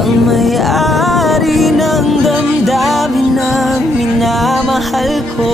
Ang may-ari ng damdamin na minamahal ko.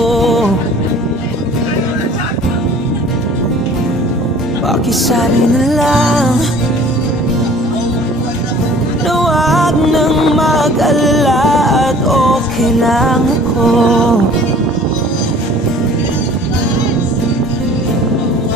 Pakisabi na lang Na wag nang mag-alala at okay lang ako.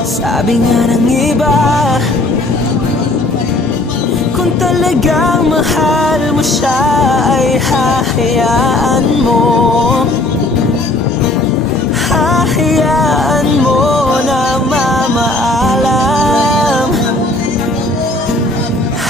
Sabi nga ng iba Kung talagang mahal mo siya ay hahayaan mo. Hahayaan mo na mamaalam.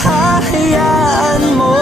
Hahayaan mo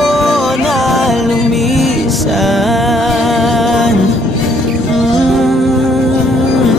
na lumisan. Mm.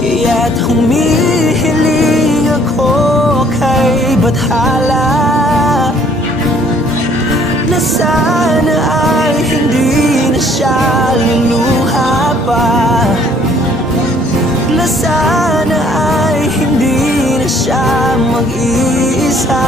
Kaya't humihiling ako kay Bathala Na sana ay hindi na siya luluha pa. Na sana ay hindi na siya mag-iisa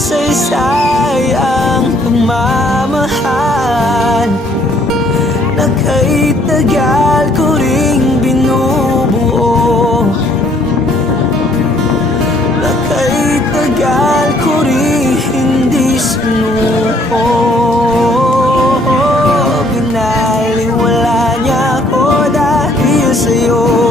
na ng saysay ang pagmamahal. Na kay tagal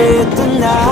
Ito na Sabi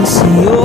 Dahil sa'yo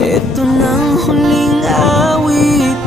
Ito nang huling awit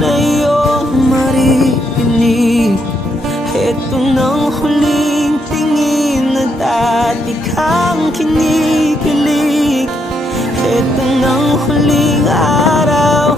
Na iyong maririnig Ito nang huling tingin Na dati kang kinikilig. Ito nang huling araw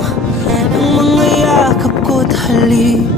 Ng mga yakap ko't halik.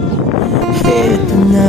Ito na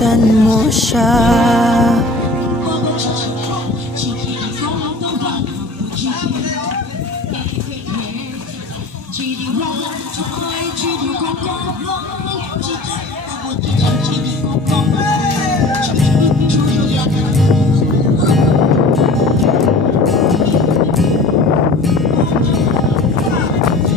Ingatan mo siya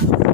King.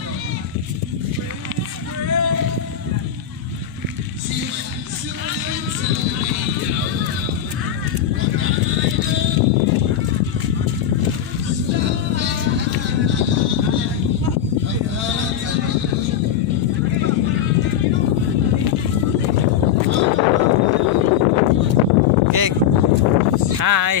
Hi.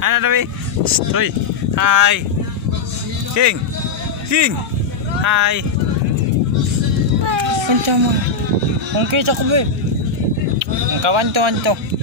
Ano daw? Hoy. Hi. King. King. Hi. Kanca mo. Ang kita ko ba? Ang kawan to, to.